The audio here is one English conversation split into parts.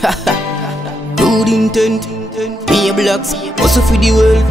Good intent, me a Blacks, hustle for the world.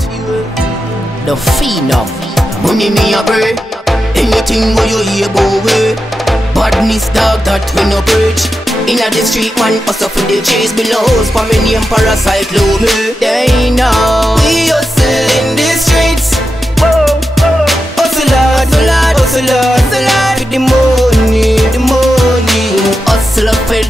The phenom, money me a pray. Anything where you hear about way. Badness dog that we no preach. Inna the street man hustle for the chase below for me name parasite low me. They know we hustle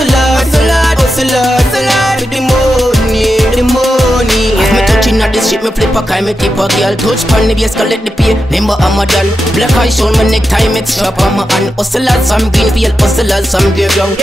hustle hard, hustle hard, hustle hard, hustle hard with the money, the money. Yeah. Me touching at the street, me flip a kind, me tip a girl. Touch pan the bass, collect the pay. Remember I'm a doll. Black eye show me necktie, me strap on my hand. Hustle hard, some green field, hustle hard, some grey ground.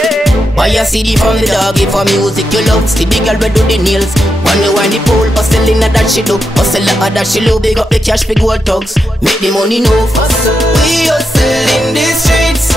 Buy a CD from the dog, if for music you love. See the girl we do the nails. When you wind the pole, hustle in a that she do. Hustle a that she love. Big up the cash, big gold thugs. Make the money no fuss. We hustle in the streets.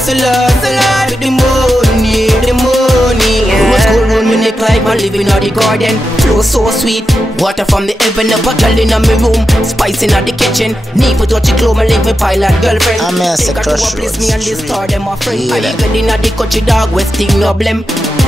Hustle hard, with the money, the money. Rose gold round me neck like my living in the garden. Flow so sweet, water from the heaven. Never girl in my room, spice in the kitchen. Need to touch it, glow my link with pilot girlfriend. I'm a Take her to a crossroads place me and the star them a friend. Yeah, I even inna the country dog west thing no blem.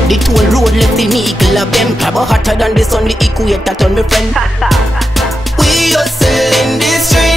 The toll road left the eagle of them. Crab a hotter than the sun, the equator turn me friend. we hustle in the streets.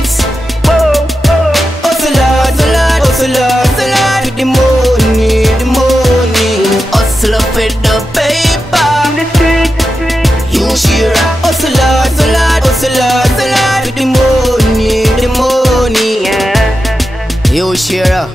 You share a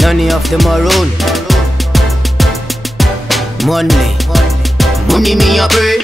none of them are. Money, money me a pray.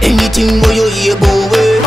Anything where you hear way.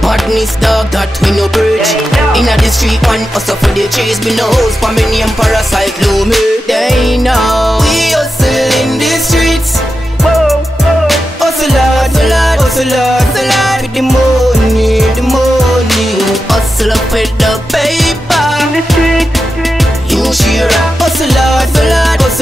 Badness dog that we no bridge. Inna the street one hustle for the chase. Be no house for me name parasite low me. They know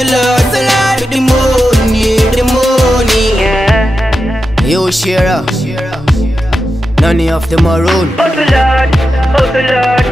hustle hard, hustle hard with the money, the money. You share a none of them are own. Hustle hard, hustle hard,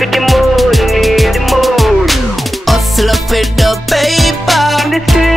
with the money, the money. Hustle for the paper. In the street,